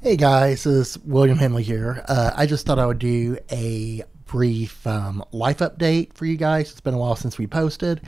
Hey guys, this is William Henley here. Uh, I just thought I would do a brief um, life update for you guys. It's been a while since we posted.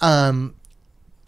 Um,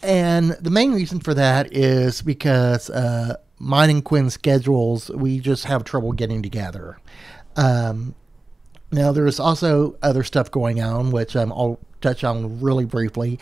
and the main reason for that is because uh, mine and Quinn's schedules, we just have trouble getting together. Um, now, there's also other stuff going on, which um, I'll touch on really briefly.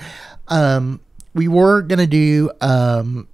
Um, we were going to do um,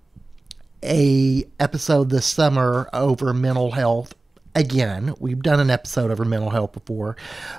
a episode this summer over mental health again. We've done an episode over mental health before,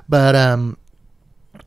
but um,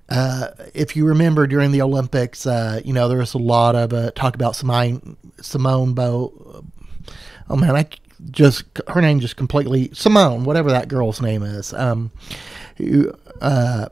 uh, if you remember during the Olympics, uh, you know there was a lot of uh, talk about Simone Simone Bo. Oh man, I just her name just completely Simone, whatever that girl's name is, um, who uh,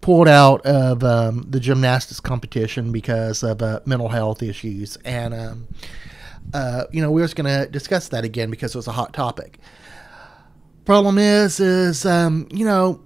pulled out of um, the gymnastics competition because of uh, mental health issues, and um, uh, you know, we are just going to discuss that again because it was a hot topic. Problem is, is um, you know,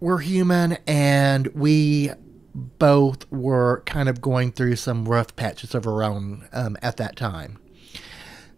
we're human and we both were kind of going through some rough patches of our own um, at that time.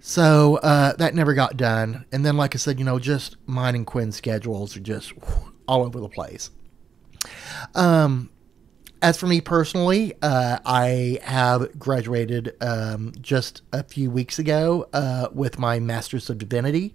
So uh, that never got done. And then, like I said, you know, just mine and Quinn's schedules are just all over the place. Um, as for me personally, uh, I have graduated um, just a few weeks ago uh, with my Master's of Divinity,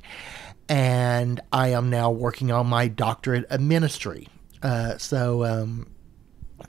and I am now working on my doctorate of ministry. Uh, so um,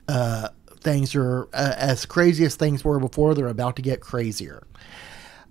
uh, things are uh, as crazy as things were before; they're about to get crazier.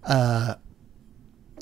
Uh,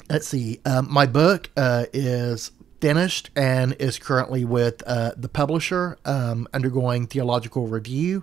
let's see. My book is finished and is currently with uh, the publisher, um, undergoing theological review.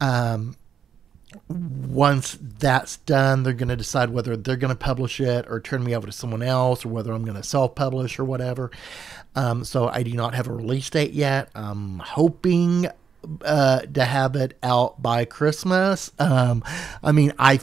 Um, once that's done, they're going to decide whether they're going to publish it or turn me over to someone else or whether I'm going to self publish or whatever. Um, so I do not have a release date yet. I'm hoping uh, to have it out by Christmas. Um, I mean, I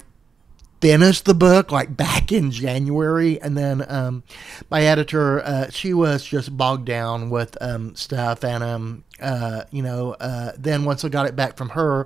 finished the book like back in January, and then um, my editor, uh, she was just bogged down with um, stuff, and um, uh, you know, uh, then once I got it back from her,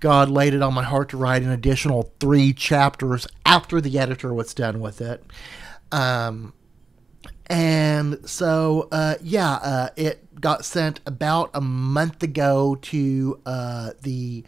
God laid it on my heart to write an additional three chapters after the editor was done with it. Um, and so, uh, yeah, uh, it got sent about a month ago to uh, the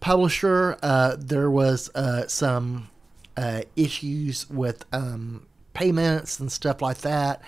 publisher. Uh, there was uh, some uh, issues with um, payments and stuff like that.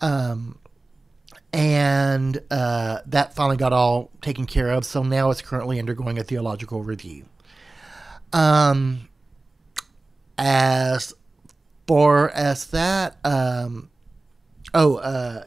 Um, and uh, that finally got all taken care of. So now it's currently undergoing a theological review. Um, as far as that, um, oh, uh,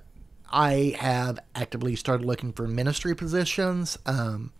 I have actively started looking for ministry positions. Um,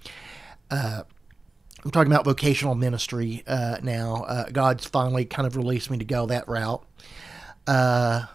uh, I'm talking about vocational ministry uh, now. Uh, God's finally kind of released me to go that route. Uh,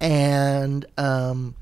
and um,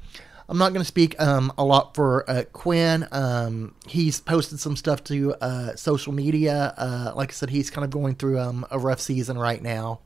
I'm not going to speak um, a lot for uh, Quinn. Um, he's posted some stuff to uh, social media. Uh, like I said, he's kind of going through um, a rough season right now.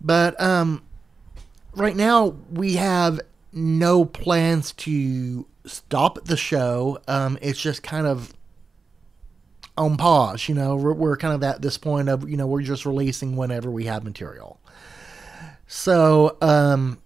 But um, right now, we have no plans to stop the show. Um, it's just kind of on pause. You know, we're, we're kind of at this point of, you know, we're just releasing whenever we have material. So, um,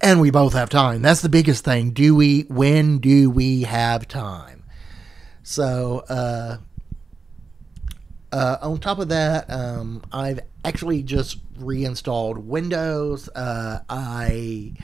and we both have time. That's the biggest thing. Do we, when do we have time? So, uh, uh, on top of that, um, I've actually just reinstalled Windows. Uh, I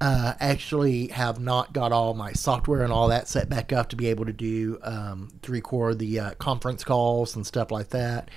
uh, actually have not got all my software and all that set back up to be able to do um, to record the uh, conference calls and stuff like that.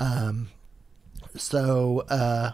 Um, so uh,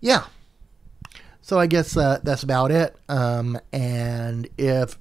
yeah, so I guess uh, that's about it. Um, and if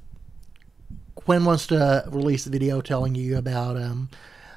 Quinn wants to release a video telling you about um,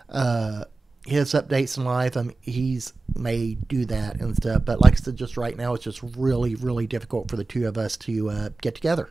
uh, his updates in life. Um, he's may do that and stuff. But like I said, just right now, it's just really, really difficult for the two of us to uh, get together.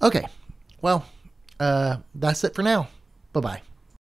Okay, well, uh, that's it for now. Bye bye.